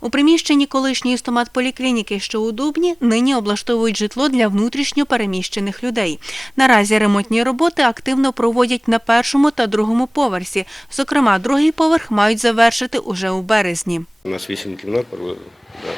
У приміщенні колишньої стоматполіклініки, що у Дубні, нині облаштовують житло для внутрішньо переміщених людей. Наразі ремонтні роботи активно проводять на першому та другому поверсі. Зокрема, другий поверх мають завершити уже у березні. У нас вісім кімнат, да.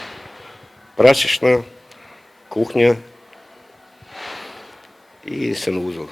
прачечна, кухня і санвузол.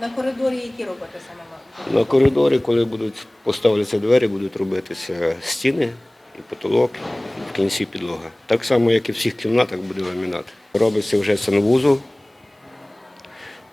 На коридорі які роботи саме На коридорі, коли будуть поставляться двері, будуть робитися стіни і потолок, і в кінці підлога. Так само, як і в всіх кімнатах буде ламінат. Робиться вже санвузол.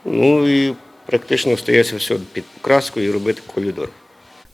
Ну і практично стається все під покраскою і робити коридор.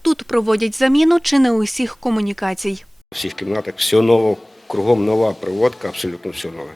Тут проводять заміну чи не усіх комунікацій. У всіх кімнатах все нове, кругом нова проводка, абсолютно все нове.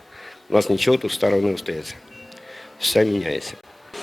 У нас нічого тут старого не остається. Все міняється.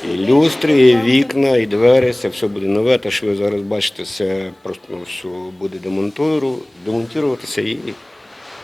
І люстри, і вікна, і двері, це все буде нове. Те, що ви зараз бачите, це просто ну, все буде демонтуватися і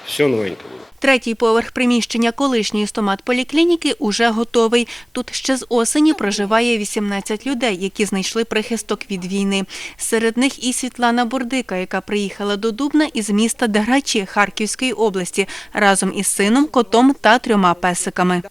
все новеньке буде. Третій поверх приміщення колишньої стоматполіклініки уже готовий. Тут ще з осені проживає 18 людей, які знайшли прихисток від війни. Серед них і Світлана Бурдика, яка приїхала до Дубна із міста Деграчі Харківської області разом із сином, котом та трьома песиками.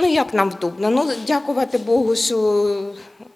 Ну як нам вдобно? Ну, дякувати Богу, що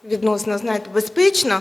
відносно знаєте, безпечно.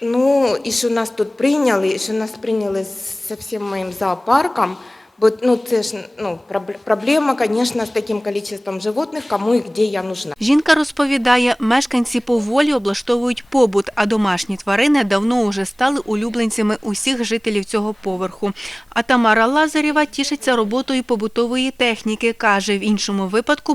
Ну і що нас тут прийняли, і що нас прийняли з всім моїм зоопарком. Бо ну це ж ну проб- проблема, звісно, з таким кількістю животних, кому і де я нужна. Жінка розповідає, мешканці поволі облаштовують побут, а домашні тварини давно уже стали улюбленцями усіх жителів цього поверху. А Тамара Лазарєва тішиться роботою побутової техніки. Каже, в іншому випадку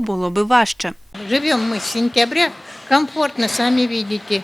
було би важче. Живем мы с сентября, комфортно, сами видите.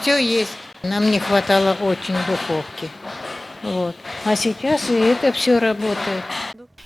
Все есть. Нам не хватало очень духовки. Вот. А сейчас и это все работает.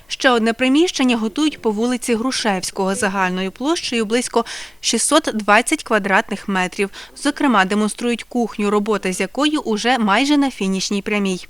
Ще одне приміщення готують по вулиці Грушевського загальною площею близько 620 квадратних метрів. Зокрема, демонструють кухню, робота з якою уже майже на фінішній прямій.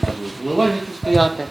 Тут будуть умивальники стояти,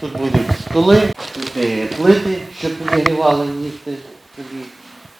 тут будуть столи, тут плити, щоб підігрівали їсти собі.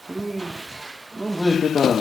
І, ну, будуть а,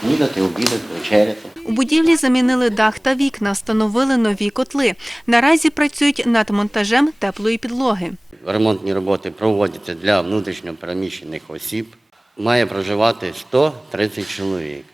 снідати, обідати, вечеряти. У будівлі замінили дах та вікна, встановили нові котли. Наразі працюють над монтажем теплої підлоги. Ремонтні роботи проводяться для внутрішньо переміщених осіб. Має проживати 130 чоловік.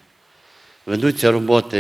Ведуться роботи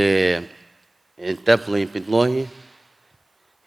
е, теплої підлоги,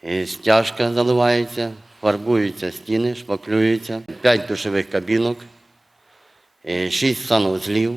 е, стяжка заливається, фарбуються стіни, шпаклюються, 5 душових кабінок, 6 санузлів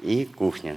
і кухня.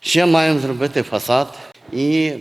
Ще маємо зробити фасад і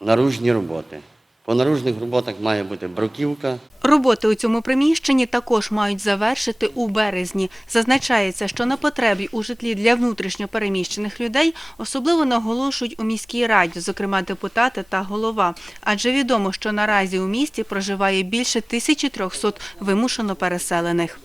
наружні роботи. По наружних роботах має бути бруківка, Роботи у цьому приміщенні також мають завершити у березні. Зазначається, що на потребі у житлі для внутрішньо переміщених людей особливо наголошують у міській раді, зокрема депутати та голова. Адже відомо, що наразі у місті проживає більше 1300 вимушено переселених.